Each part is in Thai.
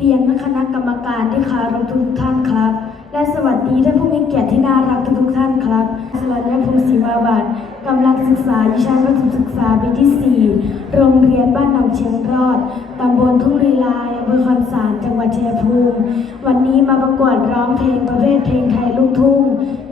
เรียนคณะกรรมการที่คารพทุกท่านครับ และสวัสดีท่านผู้มีเกียรติที่น่ารักทุกท่านครับสวัสดีพงศรีมาบัตรกำลังศึกษาอยู่ชั้นประถมศึกษาปีที่ 4 โรงเรียนบ้านหนองเชียงรอดตำบลทุ่งลีลายอำเภอคอนสารจังหวัดชัยภูมิ วันนี้มาประกวดร้องเพลงประเภทเพลงไทยลูกทุ่ง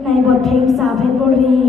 ในบทเพลงสาวเพชรบุรี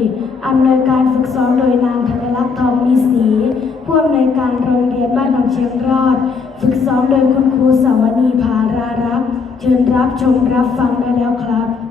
อำนวยการฝึกซ้อมโดยนางธนรักษ์ทองมีศรีผู้อำนวยการโรงเรียนบ้านหนองเชียงรอด ฝึกซ้อมโดยคุณครูสาวนี ภารารักษ์เชิญรับชมรับฟังได้แล้วครับ